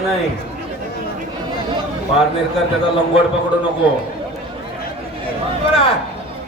पाहिजे नाही पारनेरकर त्याचा लंगोट पकडू नको.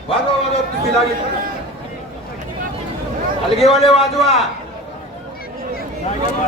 वाजवा वाजवा अलगेवाले वाजवा.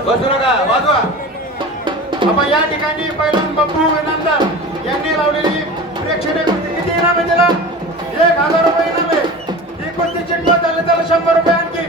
बसू नका वाजवा. आपण या ठिकाणी पहिला बप्पू विनंदर यांनी लावलेली प्रेक्षणीय कुस्ती. किती इनाम आहे त्याला? एक हजार रुपये इनाम आहे. ही कुस्ती चिटपट झाली त्याला शंभर रुपये आणखी.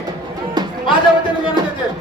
माझ्या वतीने देण्यात येतील.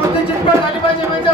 कुस्ती चिटपट झाली पाहिजे माहिती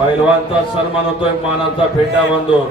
पैलवानचा सन्मान होतोय मानाचा फेटा बांधून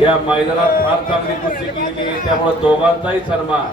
या मैदानात फार चांगली कुस्ती केली त्यामुळे दोघांचाही सन्मान.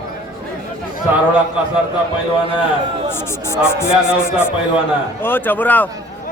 सारोळा कासारचा पैलवान आपल्या गावचा पैलवान ओ चबुराव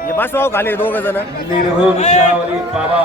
हे बसवाव खाली दोघ जण. निर्घुण शावरी बाबा.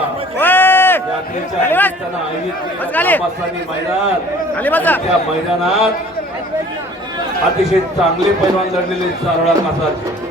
यात्रेच्या. निमित्तानं आयोजित मैदान. त्या मैदानात अतिशय चांगले पैलवान लढलेले सारोळा कासारचे.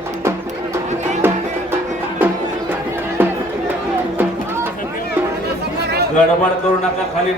गडबड करू नका खाली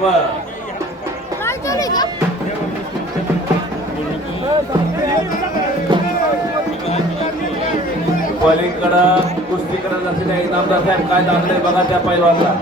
पलीकडं कुस्ती करत असलेल्या इनामदार साहेब काय दाखले बघा त्या पैलवानला.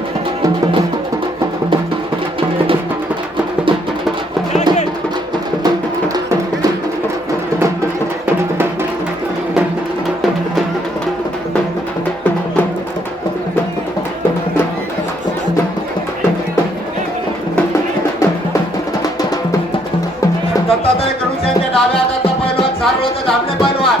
दत्तात्रय कडुसेंच्या डाव्या हाताचा पैलवान सारोळचा धामणे पैलवान.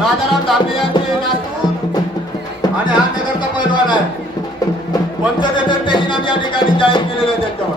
राजाराम धामणे यांचे नातू आणि हा नगरचा पैलवान आहे. पंचदेशांचे इनाम या ठिकाणी जाहीर केलेले आहे त्यांच्यावर.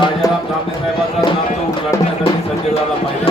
राजाराम दामले साहेबांचा नातू लढण्यासाठी सज्ज झाला पाहिजे.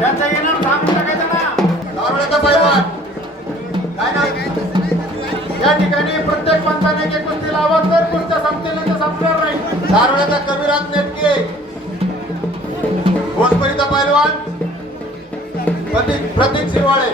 त्यांचं इनाम टाकायचं ना सारोळ्याचा पैलवान. काय नाव या ठिकाणी प्रत्येक पंचाने एक कुस्ती लावा. तर कुस्त्या संपतील नाही संपणार नाही. सारोळ्याचा कविराज नेटके. भोजपुरीचा पैलवान प्रतीक प्रतीक शिरवाळे.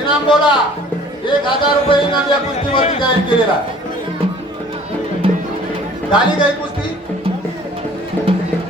इनाम बोला. एक हजार रुपये इनाम या कुस्तीवरती जाहीर केलेला झाली काही कुस्ती?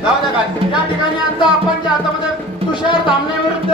जाऊ द्या या ठिकाणी आता आपण ज्या हातामध्ये तुषार धामणे विरुद्ध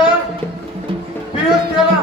पियुष केला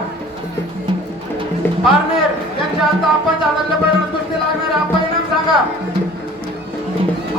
पारनेर यांच्या आता आपण हातातल्या पहिल्या कुस्ती लागणार आपण इनाम सांगा.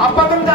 आपण तुमच्या